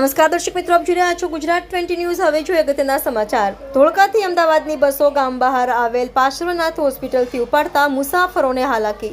નમસ્કાર, દર્શક મિત્રો, આપ જોઈ રહ્યા છો ગુજરાત ટ્વેન્ટી ન્યૂઝ. હવે જોઈએ અગત્યના સમાચાર. ધોળકાથી અમદાવાદની બસો ગામ બહાર આવેલ પાર્શ્વનાથ હોસ્પિટલથી ઉપાડતા મુસાફરોને હાલાકી.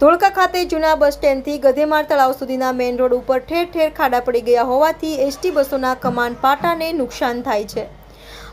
ધોળકા ખાતે જૂના બસ સ્ટેન્ડથી ગધેમાર તળાવ સુધીના મેઇન રોડ ઉપર ઠેર ઠેર ખાડા પડી ગયા હોવાથી એસટી બસોના કમાન પાટાને નુકસાન થાય છે.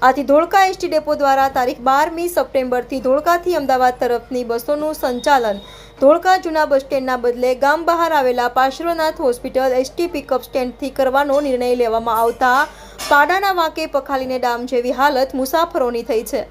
આથી ધોળકા એસટી ડેપો દ્વારા તારીખ બારમી સપ્ટેમ્બરથી ધોળકાથી અમદાવાદ તરફની બસોનું સંચાલન ધોળકા જૂના બસ સ્ટેન્ડના બદલે ગામ બહાર આવેલા પાર્શ્વનાથ હોસ્પિટલ એસટી પિકઅપ સ્ટેન્ડથી કરવાનો નિર્ણય લેવામાં આવતા પાડાના વાંકે પખાલીને ડામ જેવી હાલત મુસાફરોની થઈ છે.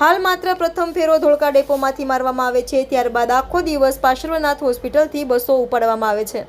હાલ માત્ર પ્રથમ ફેરો ધોળકા ડેપોમાંથી મારવામાં આવે છે, ત્યારબાદ આખો દિવસ પાર્શ્વનાથ હોસ્પિટલથી બસો ઉપાડવામાં આવે છે.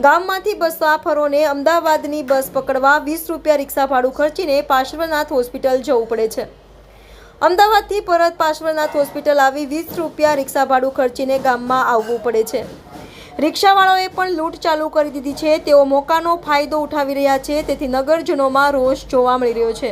ગામમાંથી મુસાફરોને અમદાવાદની બસ પકડવા વીસ રૂપિયા રિક્ષા ભાડું ખર્ચીને પાર્શ્વનાથ હોસ્પિટલ જવું પડે છે. અમદાવાદથી પરત પાર્શ્વનાથ હોસ્પિટલ આવી વીસ રૂપિયા રિક્ષા ભાડું ખર્ચીને ગામમાં આવવું પડે છે. રિક્ષાવાળાઓએ પણ લૂંટ ચાલુ કરી દીધી છે. તેઓ મોકાનો ફાયદો ઉઠાવી રહ્યા છે. તેથી નગરજનોમાં રોષ જોવા મળી રહ્યો છે.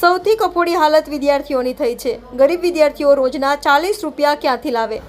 સૌથી કફોડી હાલત વિદ્યાર્થીઓની થઈ છે. ગરીબ વિદ્યાર્થીઓ રોજના ચાલીસ રૂપિયા ક્યાંથી લાવે?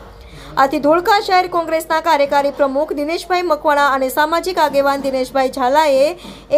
આથી ધોળકા શહેર કોંગ્રેસના કાર્યકારી પ્રમુખ દિનેશભાઈ મકવાણા અને સામાજિક આગેવાન દિનેશભાઈ ઝાલાએ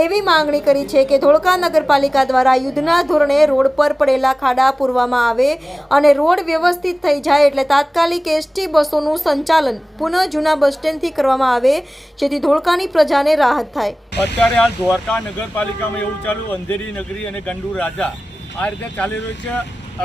એવી માંગણી કરી છે કે ધોળકા નગરપાલિકા દ્વારા યુદ્ધના ધોરણે રોડ પર પડેલા ખાડા પૂરવામાં આવે અને રોડ વ્યવસ્થિત થઈ જાય એટલે તાત્કાલિક એસટી બસોનું સંચાલન પુનઃ જૂના બસ સ્ટેન્ડથી કરવામાં આવે, જેથી ધોળકાની પ્રજાને રાહત થાય. અત્યારે હાલ દ્વારકા નગરપાલિકામાં એવું ચાલુ, અંધેરી નગરી અને ગંડુ રાજા. આ રીતે ચાલી રહ્યું છે.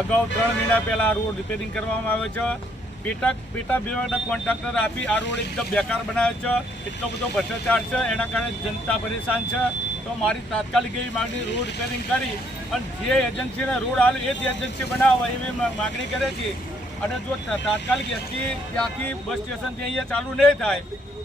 અગાઉ ત્રણ મહિના પહેલાં રોડ રિપેરિંગ કરવામાં આવ્યો છે. પેટા પેટા બેવાના કોન્ટ્રાક્ટર આપી આ રોડ એકદમ બેકાર બનાવ્યો છે. એટલો બધો ભ્રષ્ટાચાર છે, એના કારણે જનતા પરેશાન છે. તો મારી તાત્કાલિક એવી માગણી રોડ રિપેરિંગ કરી અને જે એજન્સીને રોડ હાલ એ જ એજન્સી બનાવવા એવી માગણી કરે છે. અને જો તાત્કાલિક એસટી ત્યાંથી બસ સ્ટેશનથી અહીંયા ચાલુ નહીં થાય,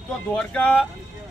તો દ્વારકા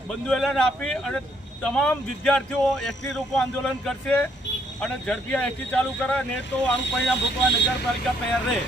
બંધુ એલાન આપી અને તમામ વિદ્યાર્થીઓ એસટી રોકો આંદોલન કરશે અને ઝડપી એસટી ચાલુ કરે નહીં તો આનું પરિણામ ભોગવા નગરપાલિકા તૈયાર રહે.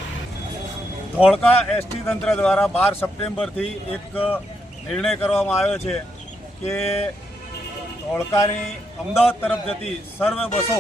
ધોળકા એસટી તંત્ર દ્વારા બાર સપ્ટેમ્બરથી એક નિર્ણય કરવામાં આવ્યો છે કે ધોળકાની અમદાવાદ તરફ જતી સર્વે બસો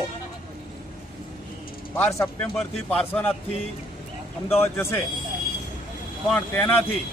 બાર સપ્ટેમ્બરથી પાર્શ્વનાથથી અમદાવાદ જશે. પણ તેનાથી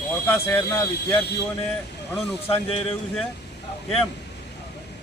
ધોળકા શહેરના વિદ્યાર્થીઓને ઘણું નુકસાન જઈ રહ્યું છે. કેમ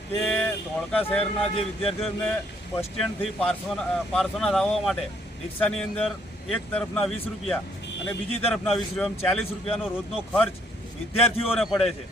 કે ધોળકા શહેરના જે વિદ્યાર્થીઓને બસ સ્ટેન્ડથી પાર્શ્વના પાર્શ્વનાથ આવવા માટે રિક્ષાની અંદર એક તરફના વીસ રૂપિયા અને બીજી તરફના વીસ રૂપિયા. એમ ચાલીસ રૂપિયાનો રોજનો ખર્ચ વિદ્યાર્થીઓને પડે છે.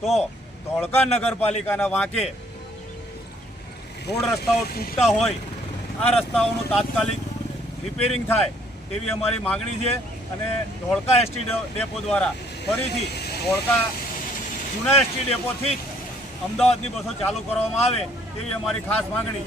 તો ધોળકા નગરપાલિકાના વાંકે રોડ રસ્તાઓ તૂટતા હોય, આ રસ્તાઓનું તાત્કાલિક રિપેરિંગ થાય તેવી અમારી માગણી છે અને ધોળકા એસટી ડેપો દ્વારા ફરીથી ધોળકા જૂના એસટી ડેપોથી જ અમદાવાદની બસો ચાલુ કરવામાં આવે તેવી અમારી ખાસ માગણી.